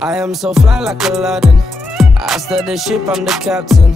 I am so fly like Aladdin. I steer the ship, I'm the captain.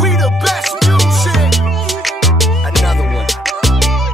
We the best music. Another one.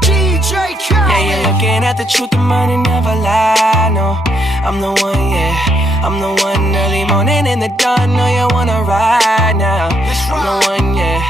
DJ Khaled. Yeah, you're looking at the truth, the money never lie. No, I'm the one, yeah. I'm the one early morning in the dawn. Know you wanna ride now. I'm the one, yeah.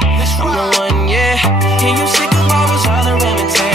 I'm the one, yeah. Can you sick of all those other imitators?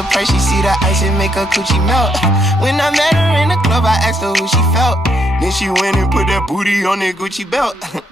The price, she see the ice and make her coochie melt. When I met her in the club, I asked her who she felt. Then she went and put that booty on that Gucci belt.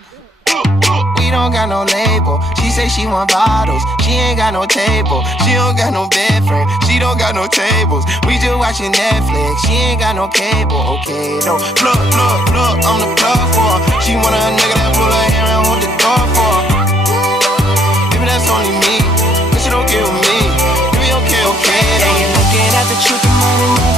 We don't got no label. She say she want bottles. She ain't got no table. She don't got no bed frame. She don't got no tables. We just watching Netflix. She ain't got no cable. Okay, no. Look, look, look. I'm the plug for her. She want a nigga that pull her hair and hold the door for her. Maybe that's only me.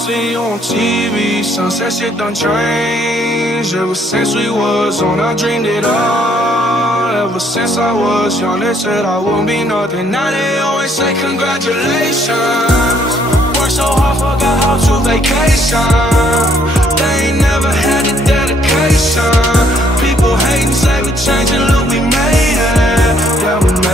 See you on TV. Sunset shit done changed. Ever since we was on, I dreamed it all. Ever since I was young, they said I wouldn't be nothing. Now they always say congratulations. Worked so hard, forgot how to vacation.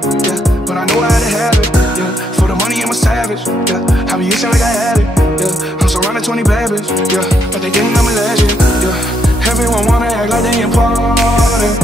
Dramatic. Yeah, but I know I had to have it. Yeah, for the money I'm a savage. Yeah, I be itching like I had it. Yeah, I'm surrounded 20 babies. Yeah, but they think I'm a legend. Yeah, everyone wanna act like they important.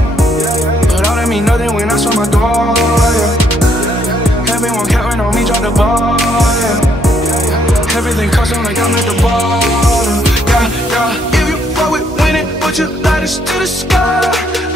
But all that mean nothing when I saw my door. Yeah. Everyone counting on me, drop the ball. Yeah. Everything custom like I'm at the bottom. Yeah, yeah. If you fuck with winning, put your lighters to the sky.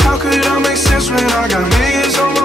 How could I make sense when I got millions on my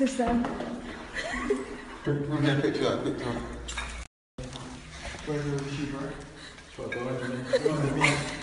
So sen. You lost, so the Zuby what we rollin'. That